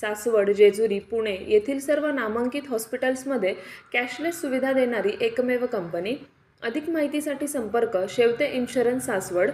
सासवड जेजुरी पुणे येथील सर्व नामांकित हॉस्पिटल्समध्ये कॅशलेस सुविधा देणारी एकमेव कंपनी. अधिक माहितीसाठी संपर्क शेवते इन्शुरन्स सासवड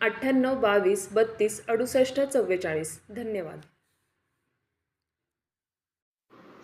अठ्ठ्याण्णव बावीस बत्तीस अडुसष्ट चव्वेचाळीस. धन्यवाद.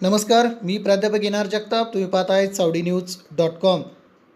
नमस्कार मी प्राध्यापक येणार जगताप. तुम्ही पाहत पाहताय Chavdi news dot com.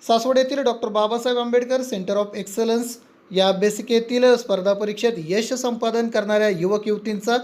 Saswad येथील doctor Babasaheb Ambedkar centre of excellence या अभ्यासिकेतील स्पर्धा परीक्षेत यश संपादन करणाऱ्या युवक युवतींचा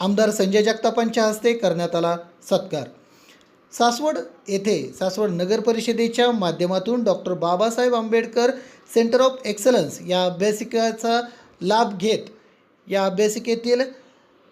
आमदार संजय जगतापांच्या हस्ते करण्यात आला सत्कार. सासवड येथे सासवड नगर परिषदेच्या माध्यमातून doctor Babasaheb Ambedkar centre of excellence या अभ्यासिकेचा लाभ घेत या अभ्यासिकेतील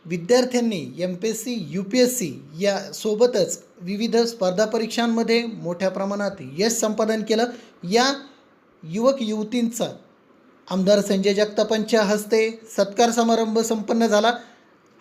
विद्यार्थ्यांनी M P S C U P S C या सोबतच विविध स्पर्धा परीक्षांमध्ये मोठ्या प्रमाणात यश संपादन केलं. या युवक युवतींचा आमदार संजय जगतापांच्या हस्ते सत्कार समारंभ संपन्न झाला.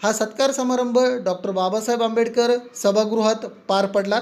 हा सत्कार समारंभ डॉक्टर बाबासाहेब आंबेडकर सभागृहात पार पडला.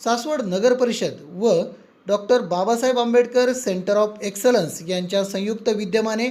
सासवड नगर परिषद व doctor Babasaheb Ambedkar centre of excellence यांच्या संयुक्त विद्यमाने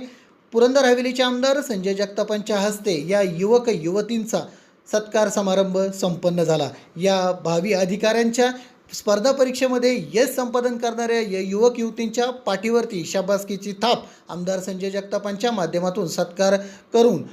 पुरंदर हवेलीचे आमदार संजय जगतापांच्या हस्ते या युवक युवतींचा सत्कार समारंभ संपन्न झाला. या भावी अधिकाऱ्यांच्या स्पर्धा परीक्षेमध्ये यश संपादन करणाऱ्या या युवक युवतींच्या पाठीवरती शाबासकीची थाप आमदार संजय जगतापांच्या माध्यमातून सत्कार करून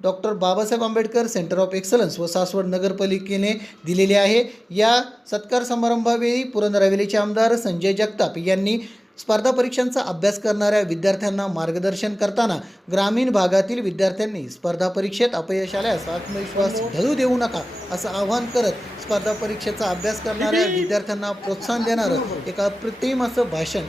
doctor Babasaheb Ambedkar centre of excellence व सासवड नगरपालिकेने दिलेले आहे. या सत्कार समारंभावेळी पुरंदरावेलीचे आमदार संजय जगताप यांनी स्पर्धा परीक्षांचा अभ्यास करणाऱ्या विद्यार्थ्यांना मार्गदर्शन करताना ग्रामीण भागातील विद्यार्थ्यांनी स्पर्धा परीक्षेत अपयश आल्यास आत्मविश्वास घालू देऊ नका असं आवाहन करत स्पर्धा परीक्षेचा अभ्यास करणाऱ्या विद्यार्थ्यांना प्रोत्साहन देणारं एका अप्रतिम असं भाषण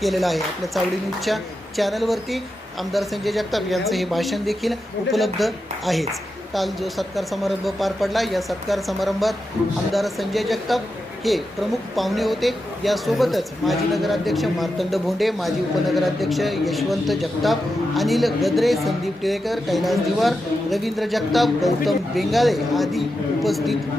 केलेलं आहे. आपल्या चावडी न्यूजच्या चॅनलवरती आमदार संजय जगताप यांचं हे भाषण देखील उपलब्ध आहेच. काल जो सत्कार समारंभ पार पडला या सत्कार समारंभात आमदार संजय जगताप हे प्रमुख पाहुणे होते. यासोबतच माजी नगराध्यक्ष मार्तंड भोंडे माजी उपनगराध्यक्ष यशवंत जगताप अनिल गद्रे संदीप टिळेकर कैलास दिवार रवींद्र जगताप गौतम बेंगाळे आदी उपस्थित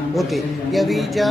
होते. यावेळी ज्या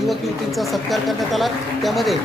युवक युवतींचा सत्कार करण्यात आला त्यामध्ये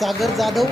सागर जाधव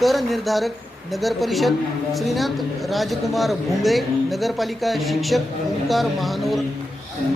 कर निर्धारक नगर परिषद श्रीनाथ राजकुमार भुंगळे नगरपालिका शिक्षक ओंकार महानोर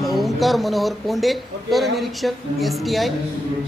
ओंकार मनोहर कोंडे कर निरीक्षक S T I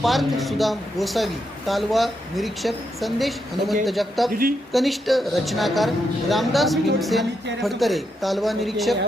Parth Sudam Gosavi कालवा निरीक्षक संदेश हनुमंत जगताप कनिष्ठ रचनाकार रामदास भीमसेन फडतरे कालवा निरीक्षक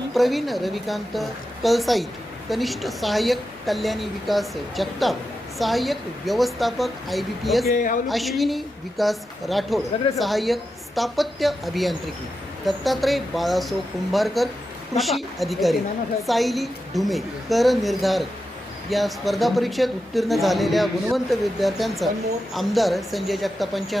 प्रवीण रविकांत कळसाईत कनिष्ठ सहाय्यक कल्याणी विकास जगताप सहाय्यक व्यवस्थापक I B P S Ashwini Vikas Rathod सहाय्यक स्थापत्य अभियांत्रिकी दत्तात्रय बाळासो कुंभारकर कृषी अधिकारी सायली ढुमे कर निर्धारक या स्पर्धा परीक्षेत उत्तीर्ण झालेल्या गुणवंत विद्यार्थ्यांचा आमदार संजय जगतापांच्या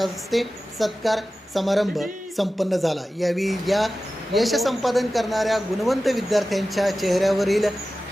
हस्ते सत्कार समारंभ संपन्न झाला. यावेळी या यश संपादन करणाऱ्या गुणवंत विद्यार्थ्यांच्या चेहऱ्यावरील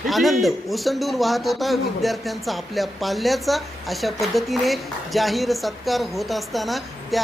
आनंद ओसंडून वाहत होता. विद्यार्थ्यांचा आपल्या पाल्याचा अशा पद्धतीने जाहीर सत्कार होत असताना त्या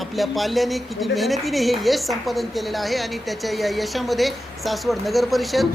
आपल्या पाल्याने किती मेहनतीने हे यश संपादन केलेलं आहे आणि त्याच्या या यशामध्ये सासवड नगर परिषद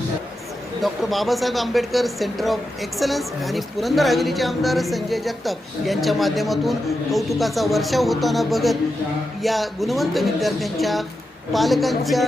doctor Babasaheb Ambedkar centre of excellence आणि पुरंदर हवेलीचे आमदार संजय जगताप यांच्या माध्यमातून कौतुकाचा वर्षाव होताना बघत या गुणवंत विद्यार्थ्यांच्या पालकांच्या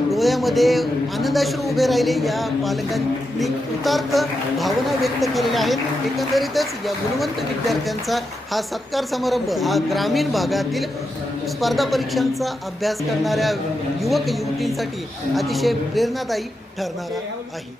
डोळ्यामध्ये आनंदाश्रू उभे राहिले. या पालकांनी कृतार्थ भावना व्यक्त केलेल्या आहेत. एकंदरीतच या गुणवंत विद्यार्थ्यांचा हा सत्कार समारंभ हा ग्रामीण भागातील स्पर्धा परीक्षांचा अभ्यास करणाऱ्या युवक युवतींसाठी अतिशय प्रेरणादायी ठरणारा आहे.